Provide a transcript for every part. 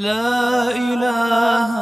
لا إله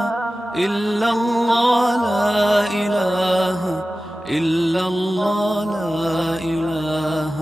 إلا الله لا إله إلا الله لا إله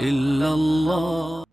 إلا الله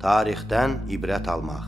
Tarixdən ibrət almaq.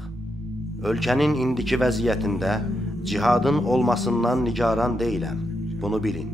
Ölkənin indiki vəziyyətində cihadın olmasından nigaran deyiləm. Bunu bilin.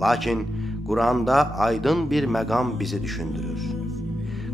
Lakin Quranda aydın bir məqam bizi düşündürür.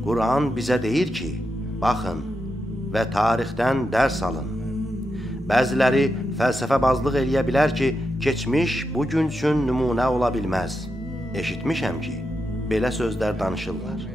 Quran bizə deyir ki, baxın və tarixdən dərs alın. Bəziləri fəlsəfə bazlıq eləyə bilər ki, keçmiş bu gün üçün nümunə ola bilməz. Eşitmişəm ki, belə sözlər danışırlar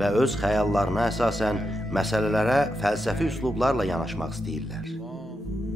və öz xəyallarına əsasən məsələlərə fəlsəfi üslublarla yanaşmaq istəyirlər.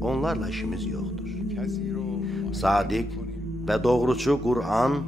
Onlarla işimiz yoxdur. Sadiq və doğruçu Qur'an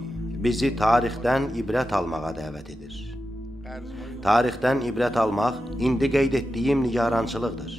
bizi tarixdən ibrət almağa dəvət edir. Tarixdən ibrət almaq indi qeyd etdiyim nigarançılıqdır.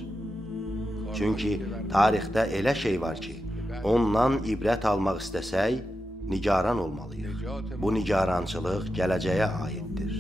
Çünki tarixdə elə şey var ki, ondan ibrət almaq istəsək, nigaran olmalıyıq. Bu nigarançılıq gələcəyə aiddir.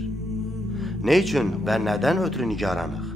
Nə üçün və nədən ötürü nigaranıq?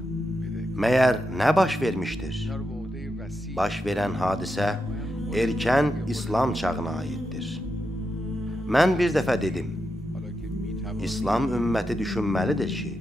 Məyər nə baş vermişdir? Baş verən hadisə erkən İslam çağına aiddir. Mən bir dəfə dedim, İslam ümməti düşünməlidir ki,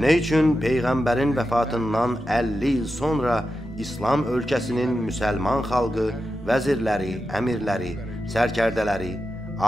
nə üçün Peyğəmbərin vəfatından 50 il sonra İslam ölkəsinin müsəlman xalqı, vəzirləri, əmirləri, sərkərdələri,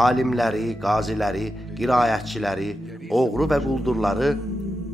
alimləri, qaziləri, qirayətçiləri, oğru və quldurları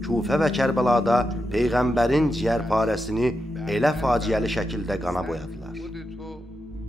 Kufə və Kərbəlada Peyğəmbərin ciyərparəsini elə faciəli şəkildə qana boyadılar.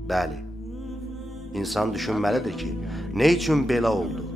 Bəli, insan düşünməlidir ki, nə üçün belə oldu?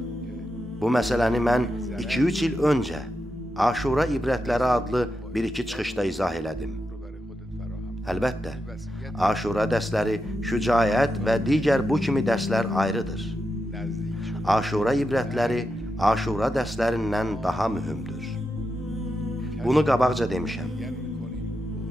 Bu məsələni mən 2-3 il öncə Aşura ibrətləri adlı bir-iki çıxışda izah elədim. Əlbəttə, Aşura dərsləri şücaət və digər bu kimi dərslər ayrıdır. Aşura ibrətləri Aşura dərslərindən daha mühümdür. Bunu qabaqca demişəm.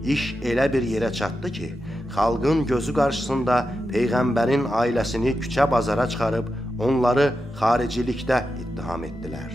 İş elə bir yerə çatdı ki, xalqın gözü qarşısında Peyğəmbərin ailəsini küçə-bazara çıxarıb onları xaricilikdə ittiham etdilər.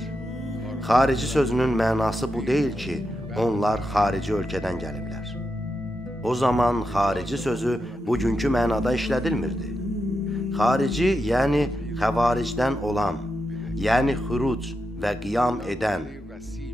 Xarici sözünün mənası bu deyil ki, onlar xarici ölkədən gəliblər. O zaman xarici sözü bugünkü mənada işlədilmirdi. Xarici, yəni xəvaricdən olan, yəni xuruc və qiyam edən,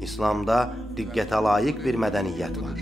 İslamda diqqətə layiq bir mədəniyyət var.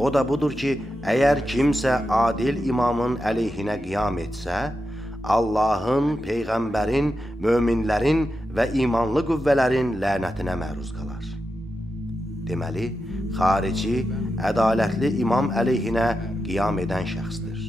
O da budur ki, əgər kimsə adil imamın əleyhinə qiyam etsə, Allahın, Peyğəmbərin, möminlərin və imanlı qüvvələrin lənətinə məruz qalar. Deməli, xarici, ədalətli imam əleyhinə qiyam edən şəxsdir.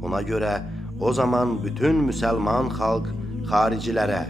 Buna görə o zaman bütün müsəlman xalq xaricilərə,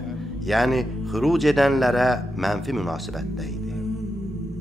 yəni xüruc edənlərə mənfi münasibətdə idi.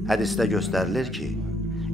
Hədisdə göstərilir ki,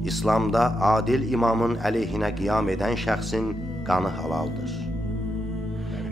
İslamda adil imamın əleyhinə qiyam edən şəxsin qanı halaldır.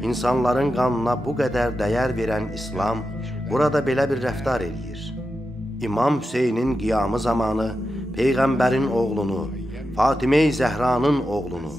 İnsanların qanına bu qədər dəyər verən İslam burada belə bir rəftar eləyir. İmam Hüseynin qiyamı zamanı Peyğəmbərin oğlunu, Fatimə-i Zəhranın oğlunu,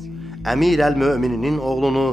Əmir əl-Mömininin oğlunu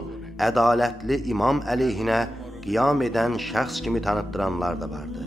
ədalətli imam əleyhinə qiyam edən şəxs kimi tanıtdıranlar da vardı.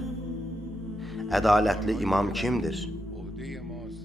Ədalətli imam kimdir?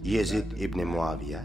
Yezid ibn Muaviyə.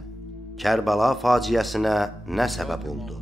Kərbəla faciəsinə nə səbəb oldu?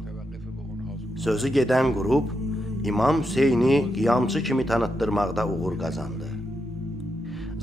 Sözü gedən qrup İmam Hüseyni qiyamçı kimi tanıtdırmaqda uğur qazandı.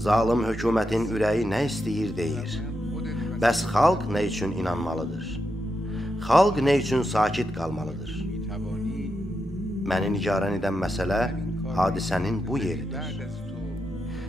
Zalım hökumətin ürəyi nə istəyir deyir. Bəs xalq nə üçün inanmalıdır? Xalq nə üçün sakit qalmalıdır? Məni nigaran edən məsələ hadisənin bu yeridir.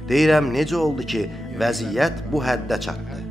Deyirəm, necə oldu ki, vəziyyət bu həddə çatdı?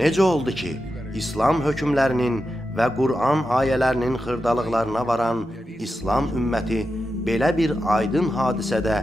Necə oldu ki, İslam hökmlərinin və Qur'an ayələrinin xırdalıqlarına varan İslam ümməti belə bir aydın hadisədə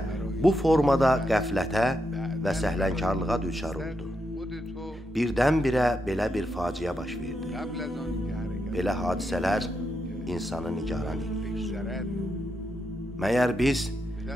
bu formada qəflətə və səhlənkarlığa düçar oldu. Birdən-birə belə bir faciə baş verdi. Belə hadisələr insanı nigaran edir. Məyər biz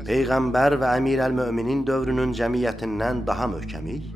Peyğəmbər və Əmir əl-Möminin dövrünün cəmiyyətindən daha möhkəmik?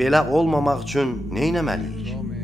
Belə olmamaq üçün nə etməliyik?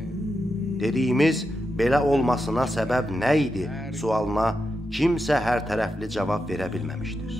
Dediyimiz belə olmasına səbəb nə idi sualına kimsə hər tərəfli cavab verə bilməmişdir.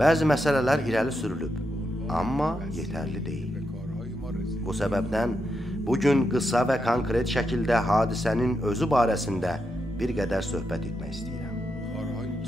Bəzi məsələlər irəli sürülüb, amma yetərli deyil. Bu səbəbdən bu gün qısa və konkret şəkildə hadisənin özü barəsində bir qədər söhbət etmək istəyirəm.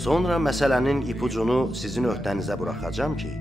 Sonra məsələnin ipucunu sizin öhdənizə buraxacağam ki,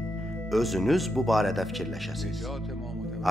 özünüz bu barədə fikirləşəsiniz.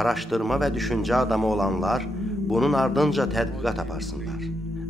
Araşdırma və düşüncə adamı olanlar bunun ardınca tədqiqat aparsınlar,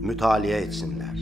mütaliə etsinlər.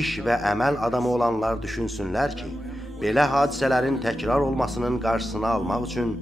İş və əməl adamı olanlar düşünsünlər ki, belə hadisələrin təkrar olmasının qarşısını almaq üçün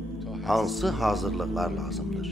hansı hazırlıqlar lazımdır?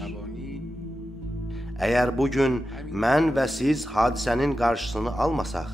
Əgər bu gün mən və siz hadisənin qarşısını almasaq,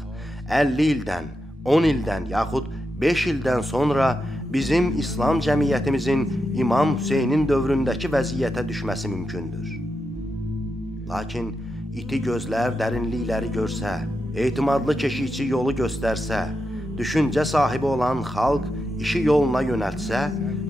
50 ildən, 10 ildən yaxud 5 ildən sonra bizim İslam cəmiyyətimizin İmam Hüseynin dövründəki vəziyyətə düşməsi mümkündür. Lakin iti gözlər dərinlikləri görsə, etimadlı keşikçi yolu göstərsə, düşüncə sahibi olan xalq işi yoluna yönəltsə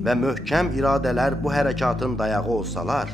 və möhkəm iradələr bu hərəkatın dayağı olsalar,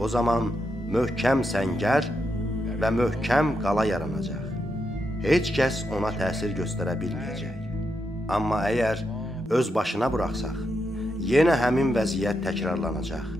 o zaman möhkəm səngər və möhkəm qala yaranacaq. Heç kəs ona təsir göstərə bilməyəcək. Amma əgər öz başına buraxsaq, yenə həmin vəziyyət təkrarlanacaq.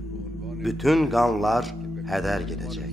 Bütün qanlar hədər gedəcək.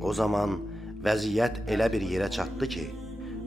O zaman vəziyyət elə bir yerə çatdı ki,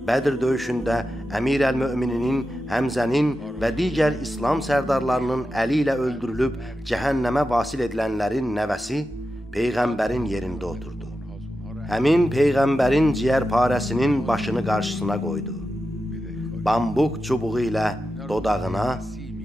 Bədir döyüşündə Əmir əl-Mömininin, Həmzənin və digər İslam sərdarlarının əli ilə öldürülüb cəhənnəmə vasil edilənlərin nəvəsi Peyğəmbərin yerində oturdu. Həmin Peyğəmbərin ciyərparəsinin başını qarşısına qoydu. Bambuq çubuğu ilə dodağına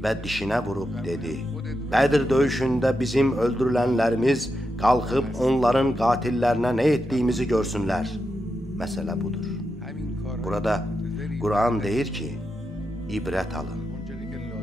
və dişinə vurub dedi: Bədir döyüşündə bizim öldürülənlərimiz qalxıb onların qatillərinə nə etdiyimizi görsünlər. Məsələ budur. Burada Quran deyir ki, ibrət alın.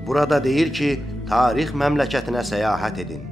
Burada deyir ki, tarix məmləkətinə səyahət edin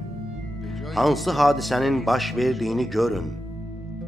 hansı hadisənin baş verdiyini görün.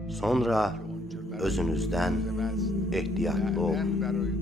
Sonra özünüzdən ehtiyatlı olun.